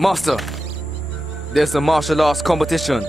Master, there's a martial arts competition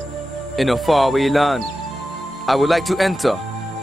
in a faraway land. I would like to enter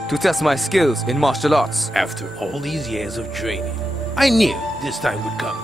to test my skills in martial arts. After all these years of training, I knew this time would come,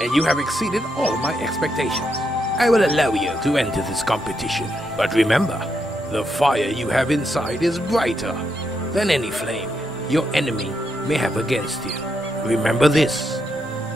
and you have exceeded all my expectations. I will allow you to enter this competition, but remember, the fire you have inside is brighter than any flame your enemy may have against you. Remember this,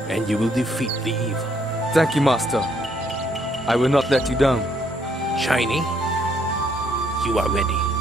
and you will defeat the evil. Thank you, Master. I will not let you down. Chynee, you are ready.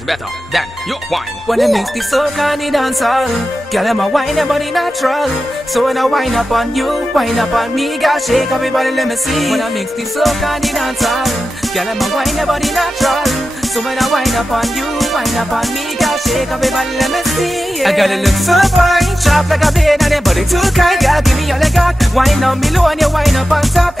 Better than your wine. When I mix the soca and the dancehall Girl, them a wine your body natural. So when I wine up on you, wine up on me Girl, shake everybody, let me see. When I mix the soca and the dancehall Girl, them a wine your body natural. So when I wine up on you, wine up on me Girl, shake up your let me see yeah. I got it look so fine, sharp like a blade And your body too kind, girl, give me all I got. Wine on me low and you wine up on top.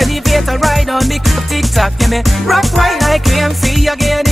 Elevator ride on me, tick-tock Give me rock wine like KMC Again,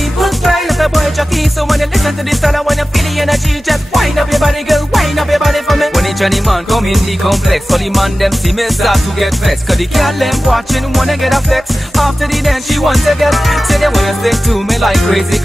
a boy jockey So when you listen to this style, I wanna feel the energy Just wind up your body, girl, wind up your body for me When the Johnny man come in the complex, all the man them see me start to get vexed. Cause the girl them watching wanna get a flex. After the dance, she want to get. Say they wanna stay to me like crazy.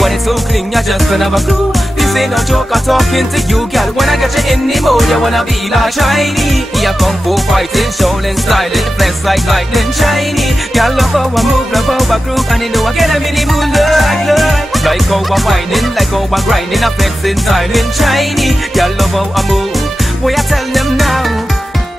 When it's so clean, you just don't have a clue. Ain't no joke, I'm talking to you, girl. When I get you in the mood, you wanna be like Chynee. Yeah, kung fu fighting, showing styling, flex like lightning, Chynee. Girl, love how I move, love how I groove, and you know I get a mini mood like, like. Like how I whining, like how I'm grinding, I'm flexing, styling, Chynee. Girl, love how I move. What I tell them now?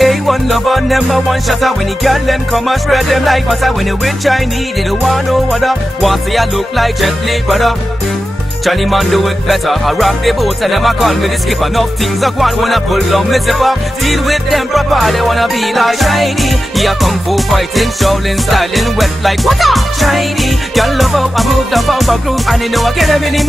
A1 lover, number one shotter When the girl them come and spread them like butter When they win Chinese, they don't want no other Want see I look like Jet Li, brother Johnny man do it better. I rock the boat and them a call me the skipper. Enough things I want when I pull on me zipper. Deal with them proper, they wanna be like Chynee. Yeah, kung fu fighting, Shaolin styling Wet like water, Chynee Girl love how I move, how I groove And you know I get them in the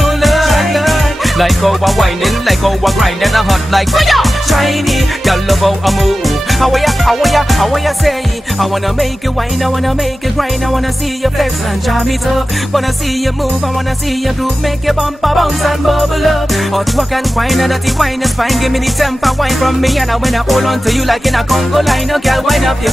moonlight Like how I whining, like how I grind grinding I hot like fire, Chynee. Girl love how I move. How ya, how ya, how ya say? I wanna make you whine, I wanna make you grind I wanna see you flex and jam it up. Wanna see you move, I wanna see you groove Make you bump, a bounce and bubble up. Hot walk and wine, and dirty wine is fine Give me the temper, wine from me. And I wanna hold on to you like in a Congo line Oh girl, wine up your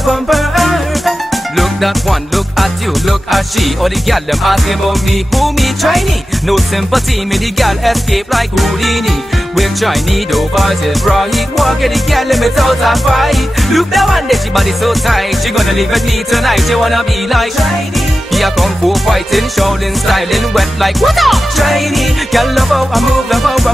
bumper Look that one, look at you, look at she. Or the gal them asking about me, who me Chinese No sympathy, me the gal escape like Houdini. With Chinese, though voice is bright Walk at the gal, let me out a fight. Look that one, there she body so tight. She gonna live with me tonight, she wanna be like Chinese Yeah, kung fu fighting, Shaolin styling Wet like water Chinese Gal love how I move, love how I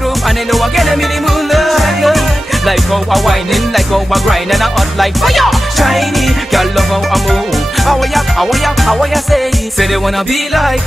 groove. And they know I get them in the moonlight like how I whining, like how I grind and I hot like fire Chynee, girl love how I move How ya, how ya, how ya say Say they wanna be like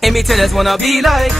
Imitators wanna be like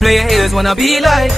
Player haters wanna be like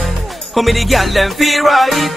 How the girl them feel right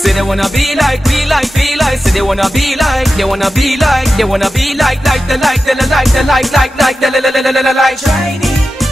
Say they wanna be like, be like, be like Say they wanna be like, they wanna be like They wanna be like, like the like, the like, the like, like, like, the like, the like, like Chynee Fighting,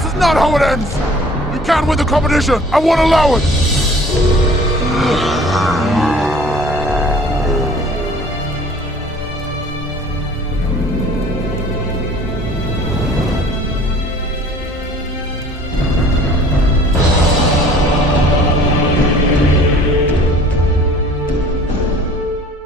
this is not how it ends. You can't win the competition. I won't allow it.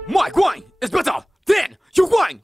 My wine is better than you won!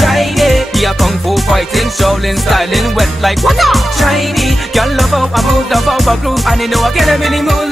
Chynee, be a kung fu fighting, Shaolin styling, wet like what up? Chynee, girl love how I move, love how I groove, and you know I get a mini moon.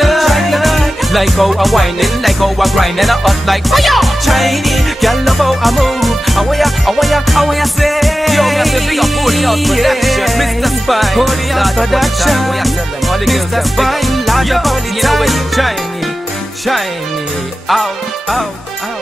Like how I whining, like how I grinding, I hot like fire. Chynee, girl love how I move, I want ya, I want ya, I want ya say. Yo, me say big up, Holy House production, Mr. Spine, Holy House production, Mr. Spine, Lord, holy time. You know it's Chynee, Chynee, out, out, out.